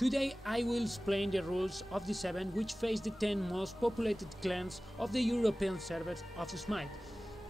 Today I will explain the rules of this event which face the 10 most populated clans of the European servers of Smite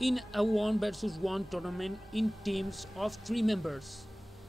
in a 1 vs 1 tournament in teams of 3 members.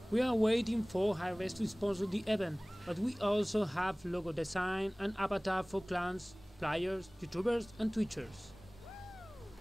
We are waiting for Hi-Rez to sponsor the event, but we also have logo design and avatar for clans, players, youtubers and twitchers.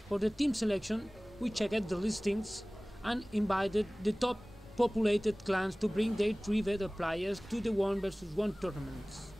For the team selection, we checked the listings and invited the top populated clans to bring their three better players to the 1 vs 1 tournaments.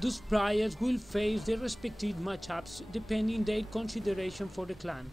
Those players will face their respective matchups depending their consideration for the clan.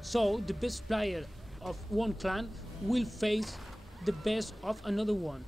So the best player of one clan will face the best of another one.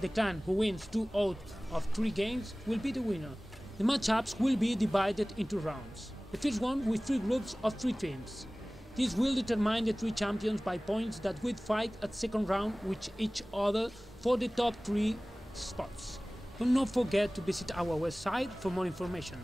The clan who wins 2 out of 3 games will be the winner. The matchups will be divided into rounds. The first one with 3 groups of 3 teams. This will determine the three champions by points that will fight at second round with each other for the top three spots. Do not forget to visit our website for more information.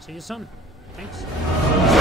See you soon. Thanks.